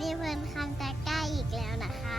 มีเพื่อนคำตะกร้าอีกแล้วนะคะ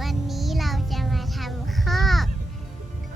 วันนี้เราจะมาทำคอก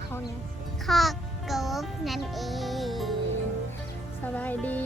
เขาเนี่ยคอกกบนั่นเองสบายดี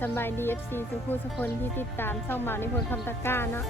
สบายดีเอฟซีทุกผู้ทุกคนที่ติดตามช่องมาในพลคำตะกร้าเนาะ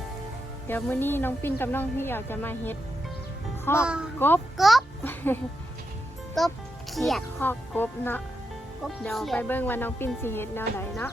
เดี๋ยวมื้อนี้น้องปิ้นกับน้องที่อยากจะมาเฮ็ดคอกกบกบกบเขียดฮ็คอกกบเนาะกบเดี๋ยวเขีไปยดเบิ่งว่าน้องปิ้นสิเฮ็ดแนวใดเนาะ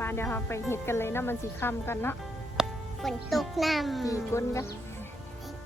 มาเดี๋ยวเราไปเฮ็ดกันเลยเนาะมันสิค่ำกันเนาะ ฝนตกน้ำกี่คนกัน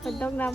ฝนตกน้ำ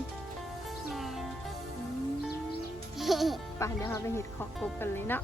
ไปเดี๋ยวเราไปเฮ็ดคอกกบกันเลยเนาะ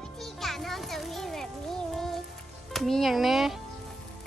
วิธีการทำจะมีแบบนี้มีมีอย่างแน่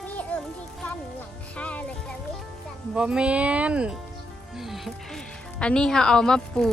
มีเอิมที่กั้นหลังคาแล้วก็มีกั้นบ่แม่นอันนี้เราเอามาปู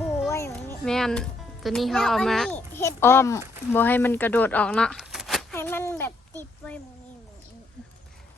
บูไว้อย่างนี้แม่นตัวนี้เขาเอามาแล้วนนี้เฮ็ดอ้อมบ่ให้มันกระโดดออกเนาะให้มันแบบติดไว้หมองนี้หมองนี้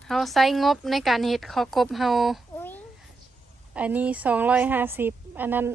เขาใช้งบในการเฮ็ดคอกบเฮาอุ้ยอันนี้250อันนั้น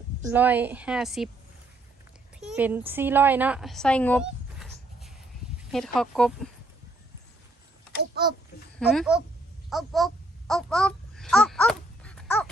150พี่เป็น400เนาะใช้งบเฮ็ดคอกบอบอบหือบมอบอบอบอบอบอบอบอบ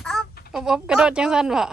อบอบๆกระโดดจังซั่นบ่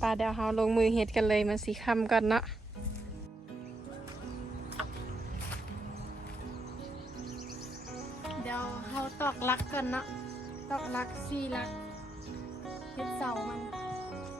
ปาเดี๋ยวเฮาลงมือเฮ็ดกันเลยมันสิค่ำก่อนเนาะ อกลักกันเนาะตอกลักซี่ลักเฮ็ดเสามัน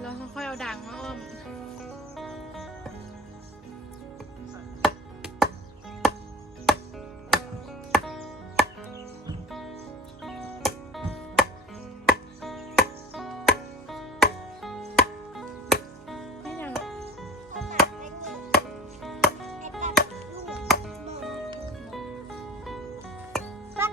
แล้วเราค่อยเอาด่างมาอ้อม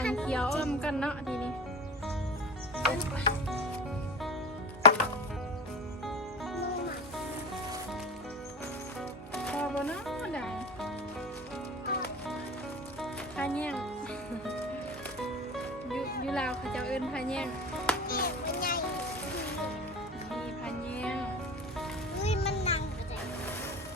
าด่างเขียวอ้อมกันเนาะที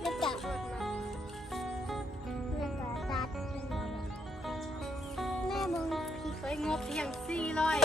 ไม่จับแม่มึงพี่เคยงบเย่างสี่ร้อย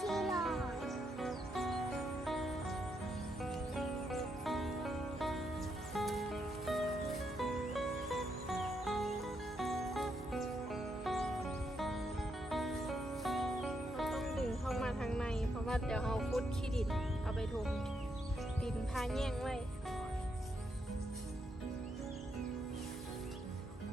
สี่ร้อยเราต้องดึงเข้ามาทางใน เพราะว่าเดี๋ยวเราพุดขี้ดินเอาไปทม ดินพาแย่งไว้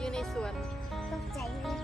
อยู่ในสวนตกใจเลย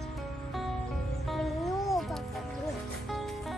เป็นงูแบบแบบนี้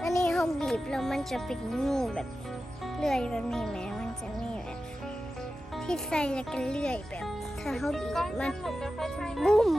อันนี้เขาบีบแล้วมันจะเป็นงูแบบเลื่อยแบบนี้ไหมมันจะมีแบบที่ใส่แล้วก็เลื่อยแบบ ถ้าเขาบีบกล้องมันหลุมจะค่อยใช้ไหมบุ้ม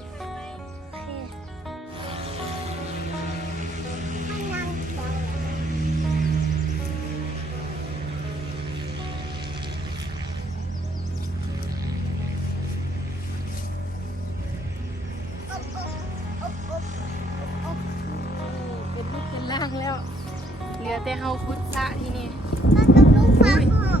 ลือแต่เฮาคุดสระที่นี่แล้วกับลูกฟ้าห้อง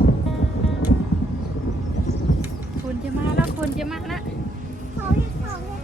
คุณจะมาแล้วคุณจะมานะเขาให้เขาให้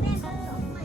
แม่ผสมใหม่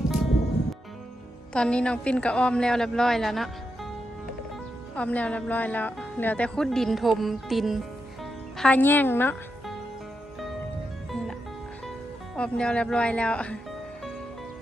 ตอนนี้น้องปิ้นก็อ้อมแล้วเรียบร้อยแล้วเนาะอ้อมแล้วเรียบร้อยแล้ว เหลือแต่คุดดินถมดินพาแย่งเนาะนี่ละอ้อมแล้วเรียบร้อยแล้ว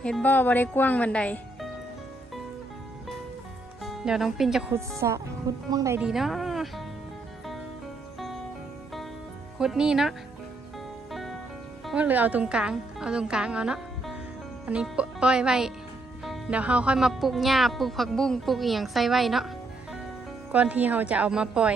เห็ดบ่อบ่ได้กว้างบันได เดี๋ยวน้องปินจะขุดสะขุดหมองใดดีเนาะขุดนี่เนาะว่าหรือเอาตรงกลาง เอาตรงกลางเอาเนาะอันนี้ปล่อยไว้ เดี๋ยวเราค่อยมาปลูกหญ้าปลูกผักบุ้งปลูกเอียงใส่ไว้เนาะก่อนที่เราจะเอามาปล่อย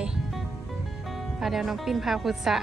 พาเดี๋ยวน้องปิ้นพาขุดสะ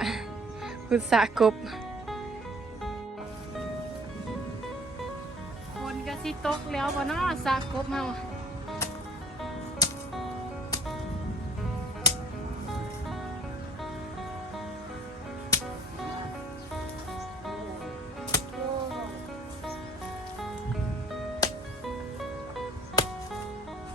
ขุดสะกบคนก็สิตกแล้วบ่เนาะสะกบเฮา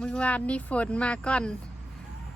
มื่อวานนี่ฝนมาก่อน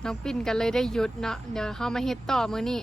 น้องปิ้นก็เลยได้หยุดเนาะเดี๋ยวเขามาเฮ็ดต่อมือนี้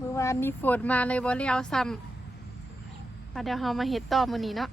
มื่อวานนี่ฝนมาเลยบ่เลี้ยวซ้ำเดี๋ยวเขามาเฮ็ดต่อมือนี้เนาะ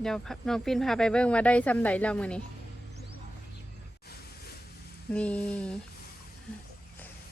เดี๋ยวน้องปิ้นพาไปเบิ่งว่าได้ซ้ำใดแล้วมือนี้นี่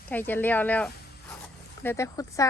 ใกล้จะเลี้ยวแล้วเหลือแต่ขุดสะ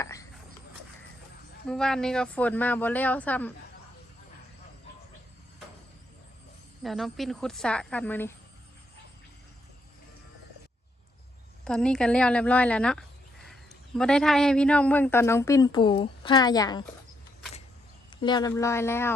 เมื่อวานนี้ก็ฝนมาบ่เลี้ยวซ้ำ เดี๋ยวน้องปิ้นคุดสะกันมานี่ตอนนี้กันเลี้ยวเรียบร้อยแล้วเนาะบ่ได้ทายให้พี่น้องเบิ่งตอนน้องปิ้นปูผ้าอย่างเลี้ยวเรียบร้อยแล้ว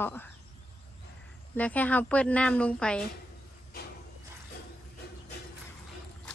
แล้วแค่เฮาเปิดน้ำลงไป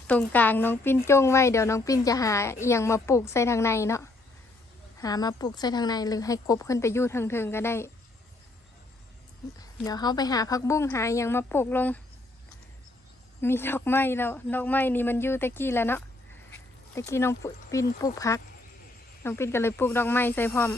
ตรงกลางน้องปิ้นจ้งไว้เดี๋ยวน้องปิ้นจะหาเอหย่างมาปลูกใส่ทางในเนาะหามาปลูกใส่ทางในหรือให้กบขึ้นไปยู่ทางเทิงก็ได้ เดี๋ยวเขาไปหาพักบุ้งหาอย่างมาปลูกลง มีดอกไม้แล้ว ดอกไม้นี่มันอยู่ตะกี้แล้วเนาะ ตะกี้น้องปุปินปลูกพัก น้องปินก็เลยปลูกดอกไม้ใส่พร้อม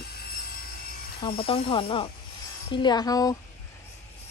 เราไ่ต้องถอนออก ที่เหลือเขา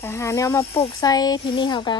ก็หาแนวมาปลูกใส่ที่นี่เขาก็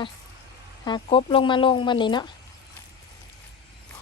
หากบลงมาลงมันนี้เนาะ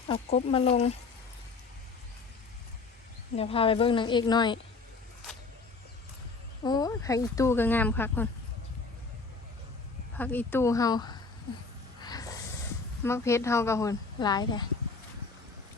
เอากบมาลง เดี๋ยวพาไปเบิ่งนางเอกหน่อย โอ้ยผักอีตู้ก็งามคักคน ผักอีตู้เฮา มักเพชรเฮากับคนหลายแท้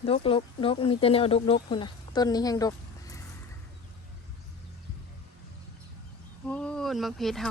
ดกลกดกมีแต่แนวดกดกคนน่ะ ต้นนี้แห้งดกโอ้มักเพชรเฮา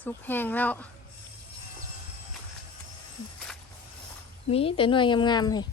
ซุปแห้งแล้ว มีแต่หน่วยงามๆเลย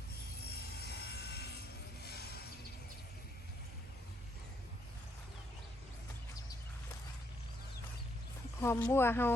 หอมบัวเฮา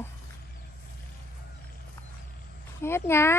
เฮ็ดหยั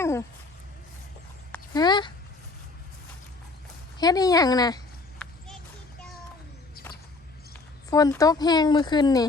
งฮะเฮ็ดอีหยังน่ะฝนตกแห้งเมื่อคืนนี่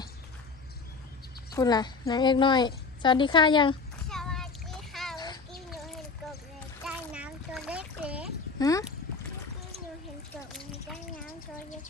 พูดล่ะนางเอกน้อย สวัสดีค่ะยังสวัสดีค่ะเมื่อกี้หนูเห็นกบในใต้น้ำตัวเล็กหืมๆเมื่อกี้หนูเห็นกบในใต้น้ำตัวเล็ก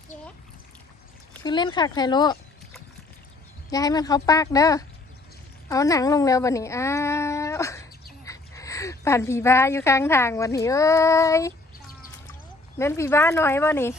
คือเล่นคักไทโลอ ยาให้มันเขาปากเด้อ เอาหนังลงแล้ววันนี้ อ้าวผ่านผีบ้าอยู่ข้างทางวันนี้เอ้ยเล่นผีบ้าหน่อยบ่นี่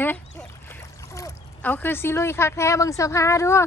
ฮะเอาคือซีลุยคักแท้บังเสื้อผ้าด้วย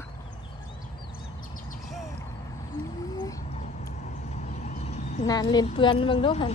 นานเล่นเปื้อนบังดูหัน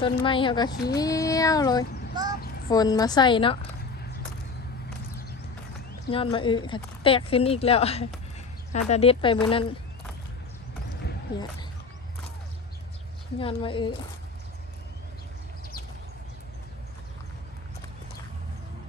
ต้นไม้เขาก็เขียวเลย ฝนมาใส่เนาะ ยอดมาอึค่ะแตกขึ้นอีกแล้วอาตาเด็ดไปบนนั้นเนี่ยยอดมาอึ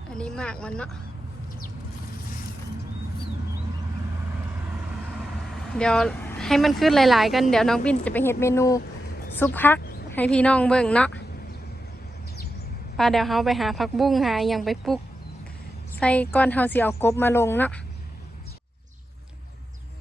อันนี้มากมันเนาะเดี๋ยวให้มันขึ้นหลาย ๆ กันเดี๋ยวน้องปิ่นจะไปเฮ็ดเมนูซุปพักให้พี่น้องเบิ่งเนาะปลาเดี๋ยวเฮาไปหาผักบุ้งหาอย่างไปปลุก ใส่ก้อนเฮาสิเอากบมาลงเนาะ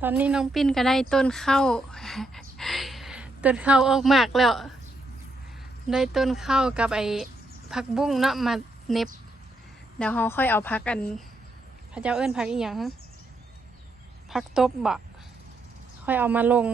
ตอนนี้น้องปิ้นก็ได้ต้นข้าวต้นข้าวออกมากแล้ว ได้ต้นข้าวกับไอ้ผักบุ้งเนาะมาเน็บเดี๋ยวเฮาค่อยเอาผักอัน พระเจ้าเอิ้นผักอีหยังผักตบบ่ค่อยเอามาลง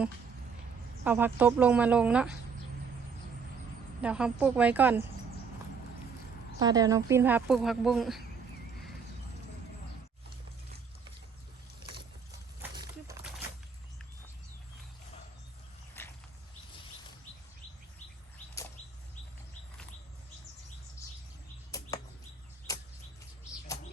เอาผักตบลงมาลงเนาะเดี๋ยวเขาปลูกไว้ก่อนตาเดี๋ยวน้องปีนพาปลูกผักบุ้ง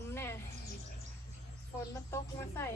มเนี่ยฝนมันตกมาใส่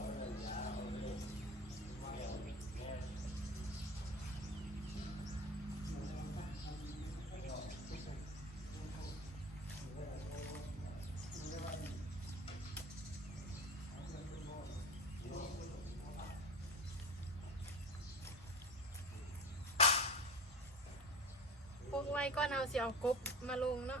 กไว้ก็เอาเสียเอากบมาลงเนาะ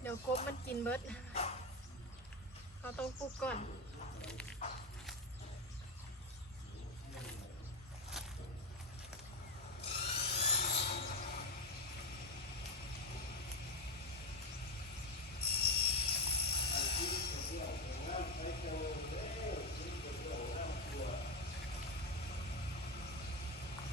เดี๋ยวกบมันกินเบิดเราต้องปลูกก่อน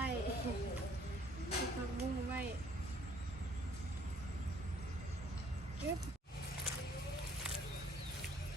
เรียบร้อยปลูกผักบุ้งไว้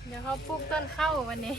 เดี๋ยวเขาปลูกต้นข้าววันนี้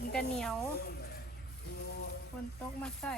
นกันเหนียวฝนตกมาใส่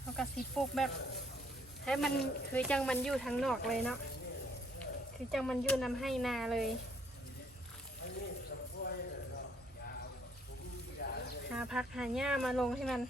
เขากระสีปลูกแบบให้มันคือจังมันอยู่ทางนอกเลยเนาะคือจังมันอยู่นำให้นาเลยหาพักหาหญ้ามาลงให้มัน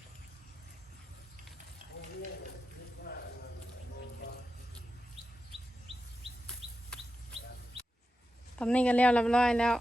ำนี่กันแล้วเรียบร้อยแล้ว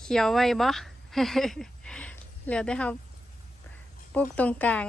เขียวไว้บ่เหลือแต่เขาปลูกตรงกลาง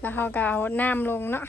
แล้วเขาก็เอาน้ำลงเนาะ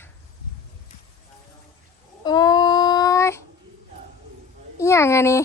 โอ้ยอหย่างอันนี้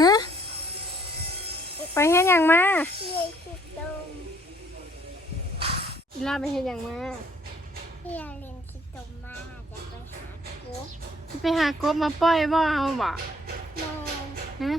ฮะไปเฮ็ดหยังมาเฮียคิดตมอีลาไปเฮ็ดหยังมาเฮียเรียนคิดตมมาจะไปหากู ไปหากบมาปล่อยบ่เอาบ่โมฮะ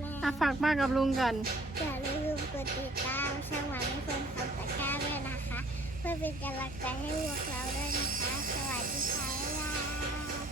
แม่อะฝากบ้านกับลุงกันอย่าลืมกดติดตามช่องวันนี้คนทำตะกร้าด้วยนะคะ เพื่อเป็นกำลังใจให้พวกเราด้วยนะคะ สวัสดีค่ะบ๊ายบาย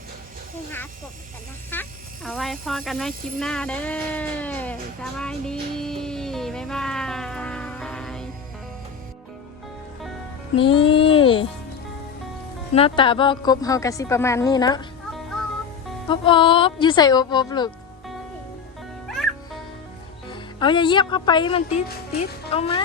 ไปหากบกันนะคะ เอาไว้พอกันในคลิปหน้าเด้อสบายดี บ๊ายบาย นี่หน้าตาบอกกบเฮากะสิประมาณนี้เนาะ อบอบอยู่ใส่อบอบลูก เอาอย่าเยียบเข้าไปมันติดติดเอามา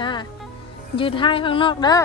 จ้ายืนท้ายข้างนอกเด้อ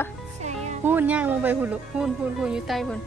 พูนย่างลงไปพูนลูกพูนพูนพูนอยู่ใต้พูน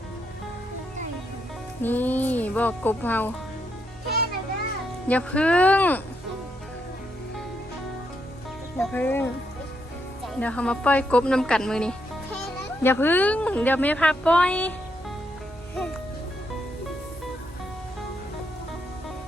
นี่บอกกบเฮาอย่าพึ่ง อย่าพึ่ง เดี๋ยวเขามาปล่อยกบน้ำกันมือนี่อย่าพึ่ง เดี๋ยวแม่พาปล่อย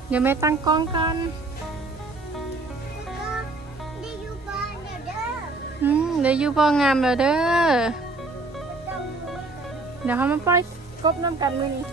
เดี๋ยวแม่ตั้งกล้องกันก็ได้อยู่บ้านเนี่ยเด้ออืมเดี๋ยวอยู่บ่งามแล้วเด้อไม่ต้องรู้กันเดี๋ยวเขามาปล่อยกบน้ำกันมือนี่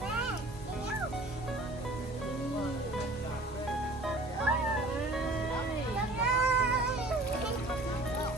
แม่เดี๋ยว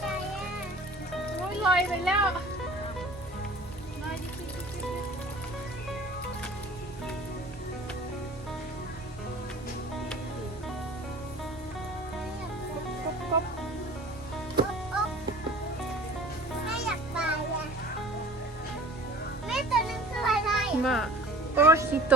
ใจอะโอ้ยลอยไปแล้ว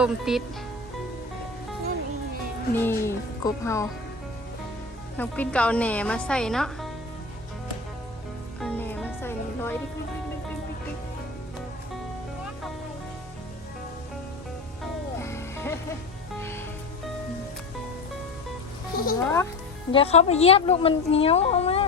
มติด นี่กบเฮาน้องปิ้นก็เอาแหน่มาใส่เนาะเอาแหน่มาใส่นี่ร้อยดิกดิกดิกดิกดิกดิกดิกเขาไปเหรออย่าเข้าไปเยียบลูกมันเหนียวเอามา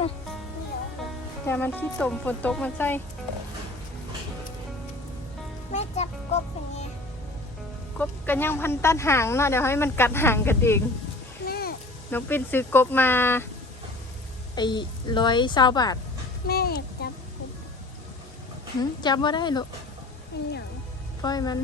อย่ามันขี้ตมฝนตกมันใส่ ตัดหางเนาะเดี๋ยวให้มันกัดหางกันเองแม่น้องปิ้นซื้อกบมาไอ้ร้อยเศร้าบาทแม่อยากจับกบหึจับว่าได้ลูกเป็นหนัง ปล่อยมัน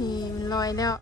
นี่มันลอยแล้ว